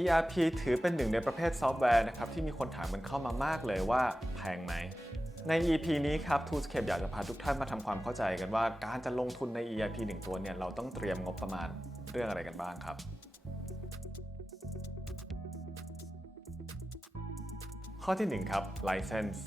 ERP ถือเป็นหนึ่งในประเภทซอฟต์แวร์นะครับที่มีคนถามกันเข้ามามากเลยว่าแพงไหม ใน EP นี้ครับ Toolscape อยากจะพาทุกท่านมาทำความเข้าใจกันว่าการจะลงทุนใน ERP หนึ่งตัวเนี่ยเราต้องเตรียมงบประมาณเรื่องอะไรกันบ้างครับ ข้อที่ 1 ครับ License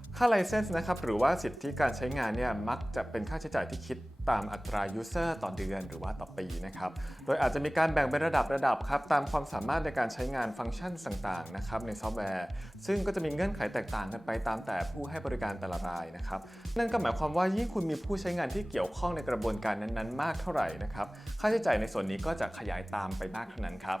ค่า License นะครับหรือว่าสิทธิการใช้งานเนี่ยมักจะเป็นค่าใช้จ่ายที่คิด ตามอัตรา User ต่อเดือนหรือว่าต่อปีนะครับ โดยอาจจะมีการแบ่งเป็นระดับระดับครับตามความสามารถในการใช้งานฟังก์ชันต่างๆนะครับในซอฟต์แวร์ ซึ่งก็จะมีเงื่อนไขแตกต่างกันไปตามแต่ผู้ให้บริการแต่ละรายนะครับ นั่นก็หมายความว่ายิ่งคุณมีผู้ใช้งานที่เกี่ยวข้องในกระบวนการนั้นๆ มากเท่าไหร่นะครับค่าใช้จ่ายในส่วนนี้ก็จะขยายตามไปมากเท่านั้นครับ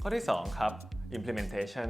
ข้อที่ 2 ครับ implementation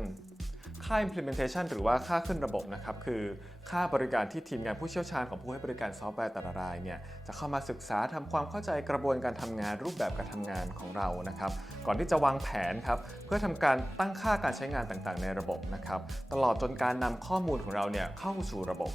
ค่า implementation หรือว่าค่าขึ้นระบบนะครับคือค่าบริการที่ทีมงานผู้เชี่ยวชาญของผู้ให้บริการซอฟต์แวร์แต่ละรายเนี่ยจะเข้ามาศึกษาทำความเข้าใจกระบวนการทำงานรูปแบบการทำงานของเรานะครับก่อนที่จะวางแผนครับเพื่อทำการตั้งค่าการใช้งานต่างๆ ในระบบนะครับตลอดจนการนำข้อมูลของเราเนี่ยเข้าสู่ระบบ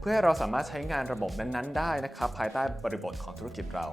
เพื่อให้เราสามารถใช้งานระบบนั้นๆ ได้นะครับภายใต้บริบทของธุรกิจเรา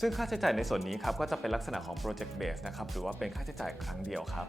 ซึ่งค่าใช้จ่ายในส่วนนี้ครับก็จะเป็นลักษณะของ project base นะครับหรือว่าเป็นค่าใช้จ่ายครั้งเดียวครับ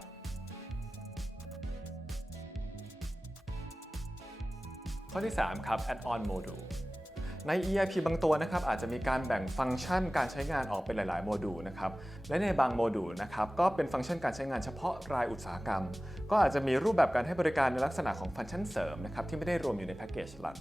ข้อที่ 3 ครับ add-on module ใน EIP บางตัวนะครับอาจจะมีการแบ่งฟังก์ชันการใช้งานออกเป็นหลาย ๆ โมดูลนะครับและในบางโมดูลนะครับก็เป็นฟังก์ชันการใช้งานเฉพาะรายอุตสาหกรรม ก็อาจจะมีรูปแบบการให้บริการในลักษณะของฟังก์ชันเสริมนะครับที่ไม่ได้รวมอยู่ในแพ็กเกจหลัก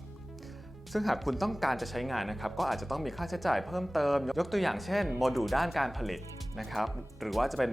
ซึ่งหากคุณต้องการจะใช้งานนะครับก็อาจจะต้องมีค่าใช้จ่ายเพิ่มเติม ยกตัวอย่างเช่นโมดูลด้านการผลิตนะครับหรือว่าจะเป็น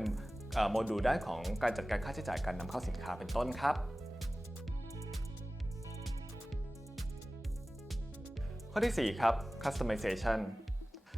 โมดูลด้านของการจัดการค่าใช้จ่ายการนำเข้าสินค้าเป็นต้นครับ ข้อที่ 4 ครับ customization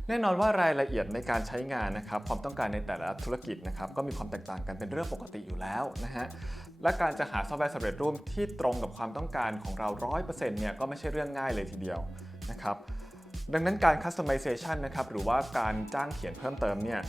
แน่นอนว่ารายละเอียดในการใช้งานนะครับความต้องการในแต่ละธุรกิจนะครับก็มีความแตกต่างกันเป็นเรื่องปกติอยู่แล้วนะฮะและการจะหาซอฟต์แวร์สำเร็จรูปที่ตรงกับความต้องการของเรา 100%เนี่ยก็ไม่ใช่เรื่องง่ายเลยทีเดียวนะครับดังนั้นการ customization นะครับหรือว่าการจ้างเขียนเพิ่มเติมเนี่ย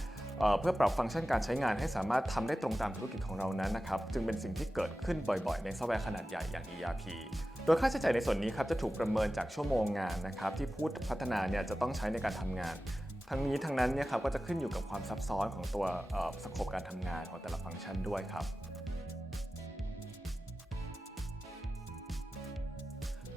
เพื่อปรับฟังก์ชันการใช้งานให้สามารถทำได้ตรงตามธุรกิจของเรานั้นนะครับจึงเป็นสิ่งที่เกิดขึ้นบ่อยๆ ในซอฟต์แวร์ขนาดใหญ่อย่าง ERP โดยค่าใช้จ่ายในส่วนนี้ครับจะถูกประเมินจากชั่วโมงงานนะครับที่ผู้พัฒนาเนี่ยจะต้องใช้ในการทำงาน ทั้งนี้ทั้งนั้นเนี่ยครับก็จะขึ้นอยู่กับความซับซ้อนของตัวสโคปการทำงานของแต่ละฟังก์ชันด้วยครับ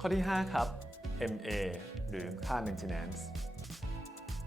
ข้อที่ 5 ครับ MA หรือค่า maintenance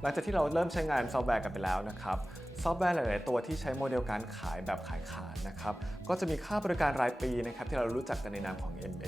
หลังจากที่เราเริ่มใช้งานซอฟต์แวร์กันไปแล้วนะครับ ซอฟต์แวร์หลาย ๆ ตัวที่ใช้โมเดลการขายแบบขายขาดนะครับก็จะมีค่าบริการรายปีนะครับที่เรารู้จักกันในนามของ MA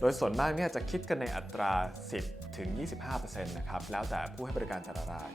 โดยส่วนมากเนี่ยจะคิดกันในอัตรา 10 ถึง 25%นะครับแล้วแต่ผู้ให้บริการแต่ละราย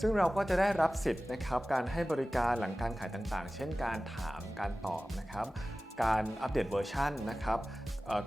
ซึ่งเราก็จะได้รับสิทธิ์นะครับการให้บริการหลังการขายต่างๆ เช่นการถามการตอบนะครับการอัปเดตเวอร์ชันนะครับ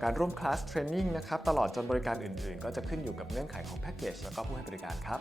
การร่วมคลาสเทรนนิ่งนะครับตลอดจนบริการอื่นๆ ก็จะขึ้นอยู่กับเงื่อนไขของแพ็กเกจแล้วก็ผู้ให้บริการครับ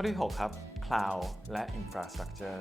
ข้อที่ 6 ครับ Cloud และ Infrastructure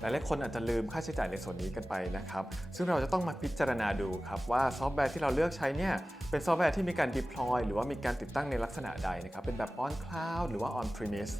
หลายๆคนอาจจะลืมค่าใช้จ่ายในส่วนนี้กันไปนะครับ ซึ่งเราจะต้องมาพิจารณาดูครับว่าซอฟต์แวร์ที่เราเลือกใช้เนี่ย เป็นซอฟต์แวร์ที่มีการ deploy หรือว่ามีการติดตั้งในลักษณะใดนะครับ เป็นแบบ on cloud หรือว่า on premise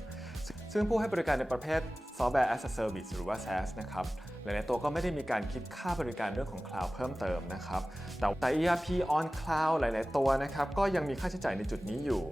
ซึ่งผู้ให้บริการในประเภทซอฟต์แวร์ as a service หรือว่า SaaS นะครับ หลาย ๆ ตัวก็ไม่ได้มีการคิดค่าบริการเรื่องของ cloud เพิ่มเติมนะครับ แต่แต่ ERP on cloud หลาย ๆ ตัวนะครับ ก็ยังมีค่าใช้จ่ายในจุดนี้อยู่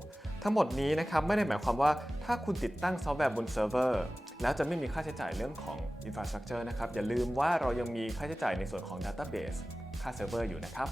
ทั้งหมดนี้นะครับไม่ได้หมายความว่าถ้าคุณติดตั้งซอฟต์แวร์บนเซิร์ฟเวอร์แล้วจะไม่มีค่าใช้จ่ายเรื่องของ Infrastructure นะครับ อย่าลืมว่าเรายังมีค่าใช้จ่ายในส่วนของ Database ค่าเซิร์ฟเวอร์อยู่นะครับ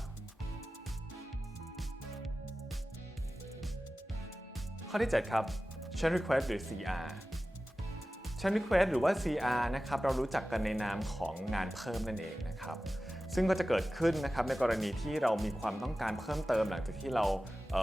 ข้อที่ 7 ครับ Change Request หรือ CR Change Request หรือว่า CR นะครับเรารู้จักกันในนามของงานเพิ่มนั่นเองนะครับ ซึ่งก็จะเกิดขึ้นนะครับในกรณีที่เรามีความต้องการเพิ่มเติมหลังจากที่เราเ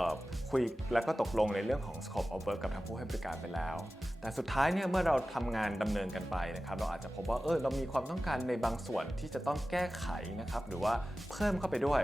คุยและก็ตกลงในเรื่องของ scope of work กับทางผู้ให้บริการไปแล้ว แต่สุดท้ายเนี่ยเมื่อเราทำงานดำเนินกันไปนะครับเราอาจจะพบว่าเออเรามีความต้องการในบางส่วนที่จะต้องแก้ไขนะครับหรือว่าเพิ่มเข้าไปด้วย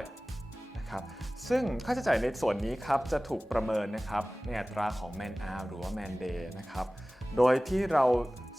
นะครับซึ่งค่าใช้จ่ายในส่วนนี้ครับจะถูกประเมินนะครับในอัตราของ man hour หรือว่า man day นะครับ โดยที่เรา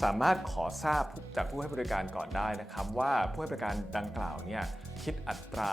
สามารถขอทราบจากผู้ให้บริการก่อนได้นะครับว่าผู้ให้บริการดังกล่าวเนี่ยคิดอัตรา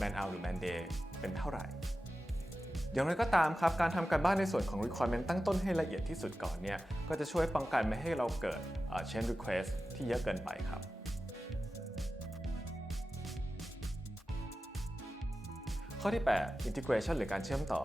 man hour หรือ man day เป็นเท่าไหร่ อย่างไรก็ตามครับการทำการบ้านในส่วนของ requirement ตั้งต้นให้ละเอียดที่สุดก่อนเนี่ยก็จะช่วยป้องกันไม่ให้เราเกิด change request ที่เยอะเกินไปครับข้อที่ 8 integration หรือการเชื่อมต่อ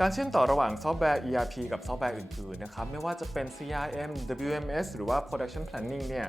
การเชื่อมต่อระหว่างซอฟต์แวร์ ERP กับซอฟต์แวร์อื่นๆ นะครับ ไม่ว่าจะเป็น CRM WMS หรือว่า Production Planning เนี่ย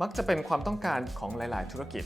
มักจะเป็นความต้องการของหลาย ๆ ธุรกิจ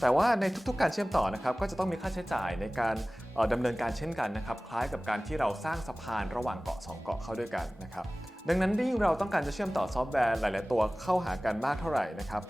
แต่ว่าในทุกๆ การเชื่อมต่อนะครับ ก็จะต้องมีค่าใช้จ่ายในการออดำเนินการเช่นกันนะครับ คล้ายกับการที่เราสร้างสะพานระหว่างเกาะสองเกาะเข้าด้วยกันนะครับ ดังนั้นยิ่งเราต้องการจะเชื่อมต่อซอฟต์แวร์หลาย ๆ ตัวเข้าหากันมากเท่าไหร่นะครับ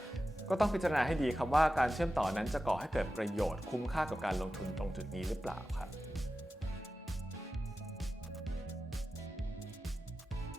ก็ต้องพิจารณาให้ดีครับว่าการเชื่อมต่อนั้นจะก่อให้เกิดประโยชน์คุ้มค่ากับการลงทุนตรงจุดนี้หรือเปล่าครับ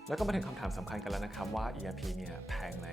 แล้วก็มาถึงคำถามสำคัญกันแล้วนะครับว่า ERP เนี่ยแพงไหม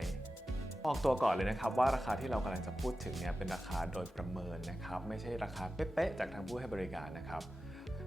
ออกตัวก่อนเลยนะครับว่าราคาที่เรากำลังจะพูดถึงเนี่ยเป็นราคาโดยประเมินนะครับไม่ใช่ราคาเป๊ะๆจากทางผู้ให้บริการนะครับ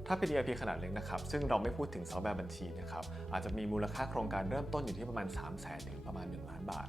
ถ้าเป็น ERP ขนาดเล็กนะครับซึ่งเราไม่พูดถึงซอฟต์แวร์บัญชีนะครับอาจจะมีมูลค่าโครงการเริ่มต้นอยู่ที่ประมาณ 3 0 0 0 0 0ถึงประมาณ 1 ล้านบาท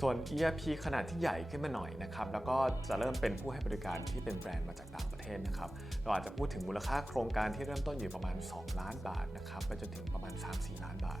ส่วน ERP ขนาดที่ใหญ่ขึ้นมาหน่อยนะครับแล้วก็จะเริ่มเป็นผู้ให้บริการที่เป็นแบรนด์มาจากต่างประ เทศนะครับเราอาจจะพูดถึงมูลค่าโครงการที่เริ่มต้นอยู่ประมาณ 2 ล้านบาทนะครับไปจนถึงประมาณ 3-4 ล้านบาท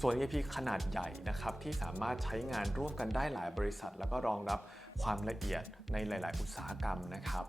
ส่วน ERP ขนาดใหญ่นะครับที่สามารถใช้งานร่วมกันได้หลายบริษัท แล้วก็รองรับความละเอียดในหลาย ๆ อุตสาหกรรมนะครับ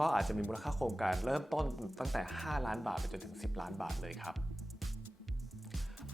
ก็อาจจะมีมูลค่าโครงการเริ่มต้นตั้งแต่ 5 ล้านบาทไปจนถึง 10 ล้านบาทเลยครับ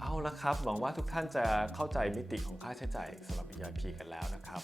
เอาละครับ หวังว่าทุกท่านจะเข้าใจมิติของค่าใช้จ่ายสำหรับ ERP กันแล้วนะครับ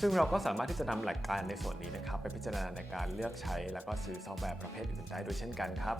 ซึ่งเราก็สามารถที่จะนำหลักการในส่วนนี้นะครับ ไปพิจารณาในการเลือกใช้แล้วก็ซื้อซอฟต์แวร์ประเภทอื่นได้ด้วยเช่นกันครับ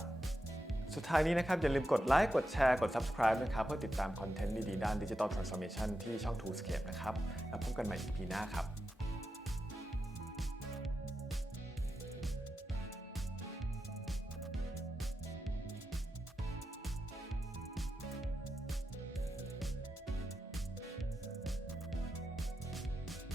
สุดท้ายนี้นะครับ อย่าลืมกดไลค์กดแชร์กด subscribe นะครับ เพื่อติดตามคอนเทนต์ดีๆด้านดิจิ t a l Transformation ที่ช่อง t o s c a p e นะครับ แล้วพบกันใหม่ EP หน้าครับ